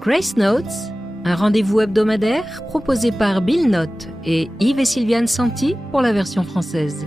Grace Notes, un rendez-vous hebdomadaire proposé par Bill Note et Yves et Sylviane Santi pour la version française.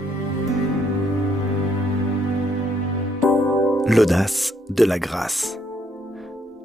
L'audace de la grâce.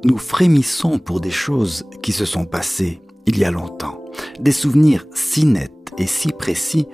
Nous frémissons pour des choses qui se sont passées il y a longtemps, des souvenirs si nets et si précis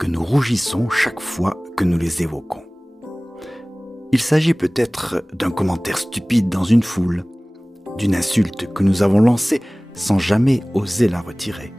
que nous rougissons chaque fois que nous les évoquons. Il s'agit peut-être d'un commentaire stupide dans une foule, d'une insulte que nous avons lancée sans jamais oser la retirer.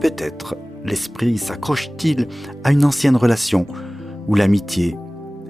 Peut-être l'esprit s'accroche-t-il à une ancienne relation où l'amitié,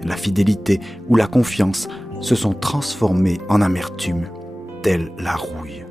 la fidélité ou la confiance se sont transformées en amertume, telle la rouille.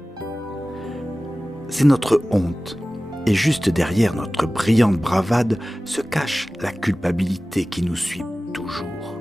C'est notre honte, et juste derrière notre brillante bravade se cache la culpabilité qui nous suit toujours.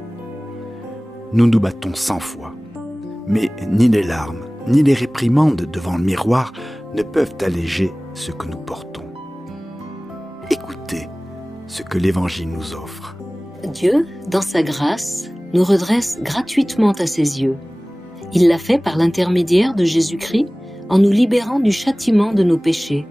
Nous nous battons cent fois, mais ni les larmes, ni les réprimandes devant le miroir ne peuvent alléger ce que nous portons. Écoutez ce que l'Évangile nous offre. Dieu, dans sa grâce, nous redresse gratuitement à ses yeux. Il l'a fait par l'intermédiaire de Jésus-Christ en nous libérant du châtiment de nos péchés.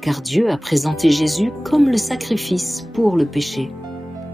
Car Dieu a présenté Jésus comme le sacrifice pour le péché.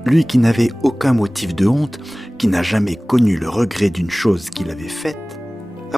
Lui qui n'avait aucun motif de honte, qui n'a jamais connu le regret d'une chose qu'il avait faite,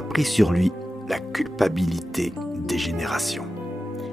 pris sur lui la culpabilité des générations.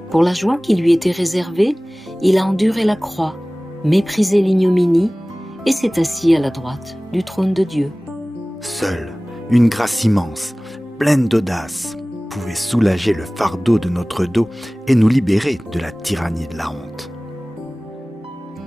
Pour la joie qui lui était réservée, il a enduré la croix, méprisé l'ignominie et s'est assis à la droite du trône de Dieu. Seule une grâce immense, pleine d'audace, pouvait soulager le fardeau de notre dos et nous libérer de la tyrannie de la honte.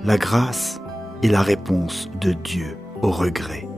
La grâce est la réponse de Dieu au regret.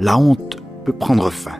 La honte peut prendre fin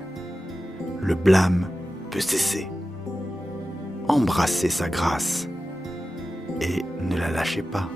le blâme peut cesser. Embrassez sa grâce et ne la lâchez pas.